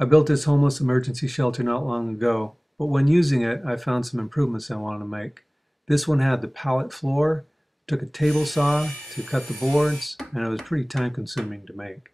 I built this homeless emergency shelter not long ago, but when using it, I found some improvements I wanted to make. This one had the pallet floor, took a table saw to cut the boards, and it was pretty time consuming to make.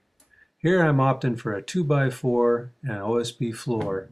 Here I'm opting for a 2x4 and OSB floor.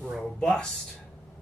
Robust.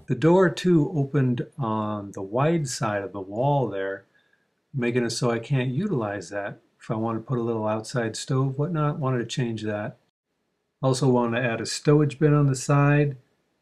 The door too opened on the wide side of the wall there, making it so I can't utilize that. If I want to put a little outside stove, whatnot, wanted to change that. Also wanted to add a stowage bin on the side,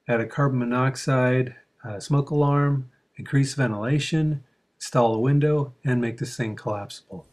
add a carbon monoxide uh, smoke alarm, increase ventilation, install a window, and make this thing collapsible.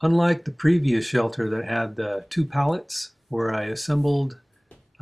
Unlike the previous shelter that had the two pallets where I assembled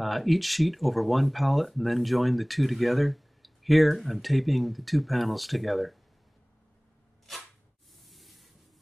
uh, each sheet over one pallet and then join the two together, here I'm taping the two panels together.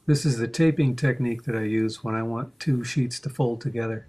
This is the taping technique that I use when I want two sheets to fold together.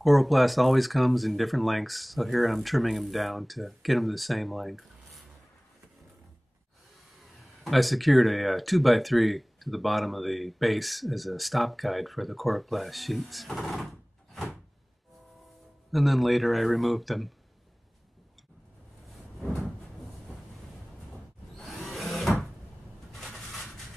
Coroplast always comes in different lengths, so here I'm trimming them down to get them the same length. I secured a 2x3 uh, to the bottom of the base as a stop guide for the Coroplast sheets. And then later I removed them.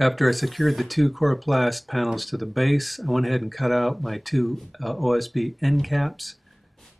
After I secured the two Coroplast panels to the base, I went ahead and cut out my two uh, OSB end caps.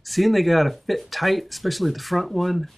Seeing they got to fit tight, especially the front one,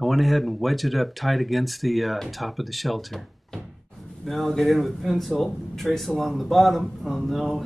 I went ahead and wedged it up tight against the uh, top of the shelter. Now I'll get in with pencil, trace along the bottom, and I'll know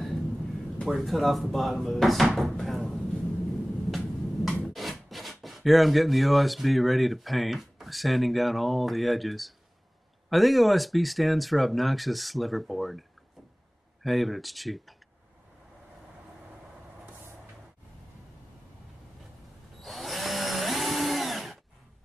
where to cut off the bottom of this panel. Here I'm getting the OSB ready to paint, sanding down all the edges. I think OSB stands for obnoxious liverboard. Hey, but it's cheap.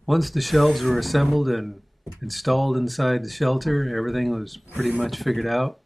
Once the shelves were assembled and installed inside the shelter, everything was pretty much figured out.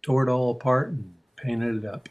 Tore it all apart and painted it up.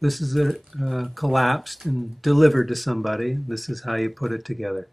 This is a, uh, collapsed and delivered to somebody. This is how you put it together.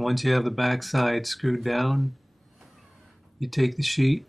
Once you have the back side screwed down, you take the sheet,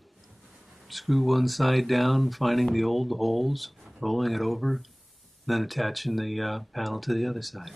screw one side down, finding the old holes, rolling it over, then attaching the uh, panel to the other side.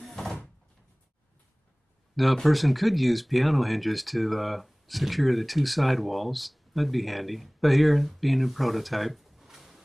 Now a person could use piano hinges to uh, secure the two side walls That'd be handy. But here, being a prototype,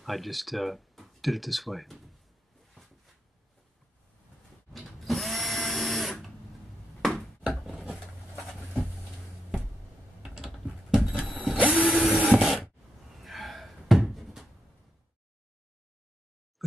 I just uh, did it this way.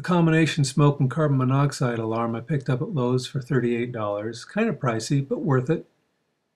Combination smoke and carbon monoxide alarm I picked up at Lowe's for $38. Kind of pricey, but worth it.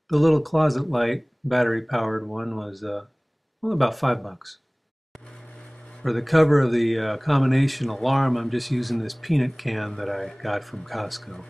The little closet light, battery powered one, was uh, well, about five bucks. For the cover of the uh, combination alarm, I'm just using this peanut can that I got from Costco.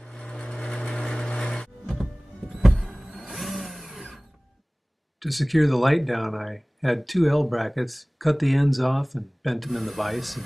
To secure the light down, I had two L brackets, cut the ends off and bent them in the vise,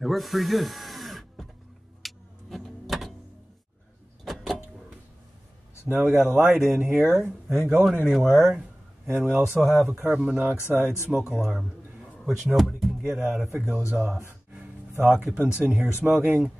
they worked pretty good. So now we got a light in here, ain't going anywhere. And we also have a carbon monoxide smoke alarm, which nobody can get at if it goes off. If the occupant's in here smoking,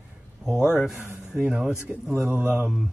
or if, you know, it's getting a little um,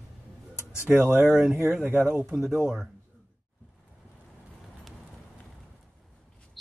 stale air in here, they got to open the door.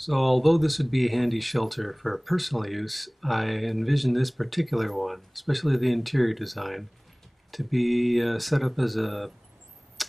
So although this would be a handy shelter for personal use, I envision this particular one, especially the interior design, to be uh, set up as a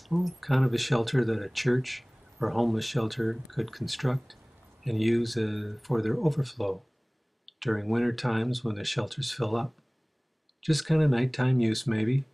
well, kind of a shelter that a church or homeless shelter could construct and use uh, for their overflow during winter times when the shelters fill up. Just kind of nighttime use maybe.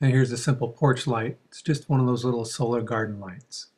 And here's a simple porch light. It's just one of those little solar garden lights.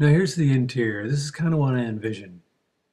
Now here's the interior. This is kind of what I envision.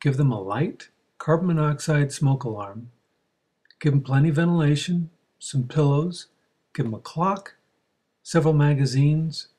Give them a light, carbon monoxide smoke alarm. Give them plenty of ventilation, some pillows. Give them a clock, several magazines,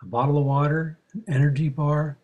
a bottle of water, an energy bar.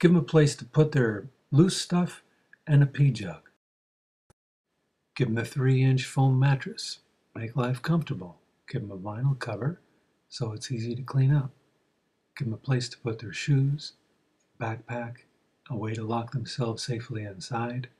Give them a place to put their loose stuff and a pee jug. Give them a three inch foam mattress. Make life comfortable. Give them a vinyl cover so it's easy to clean up. Give them a place to put their shoes, backpack, a way to lock themselves safely inside,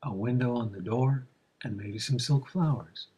a window on the door, and maybe some silk flowers.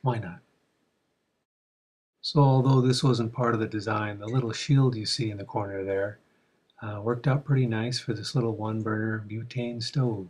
Why not? So although this wasn't part of the design, the little shield you see in the corner there uh, worked out pretty nice for this little one burner butane stove.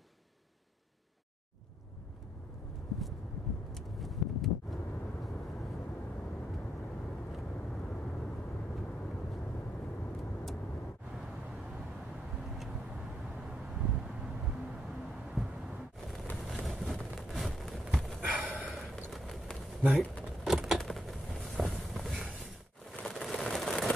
Night.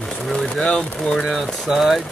It's really downpouring outside.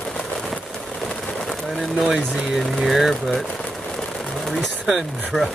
Kind of noisy in here, but at least I'm dry.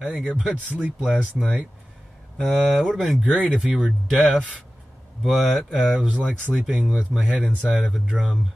I didn't get much sleep last night. Uh, it would have been great if you were deaf, but uh, it was like sleeping with my head inside of a drum.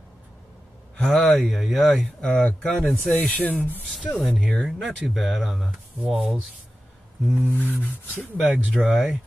Ay, ay, ay. Uh, condensation still in here. Not too bad on the walls. Mm, sleeping bag's dry.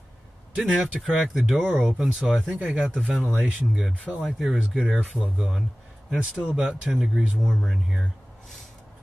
Didn't have to crack the door open, so I think I got the ventilation good. Felt like there was good airflow going. And it's still about 10 degrees warmer in here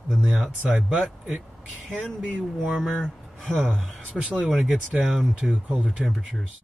than the outside. But it can be warmer, huh, especially when it gets down to colder temperatures.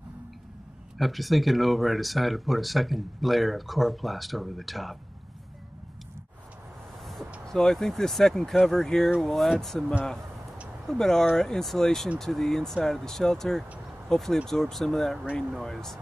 After thinking it over, I decided to put a second layer of coroplast over the top. So I think this second cover here will add some uh, little bit of our insulation to the inside of the shelter, hopefully absorb some of that rain noise.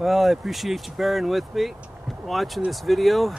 Well, I appreciate you bearing with me, watching this video.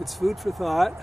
It's food for thought.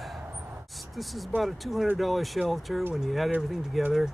This is about a $200 shelter when you add everything together.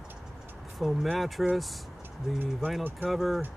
The foam mattress, the vinyl cover,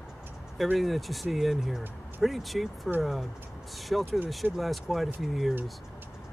everything that you see in here. Pretty cheap for a shelter that should last quite a few years.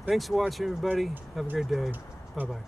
Thanks for watching, everybody. Have a great day. Bye bye.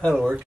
That'll work.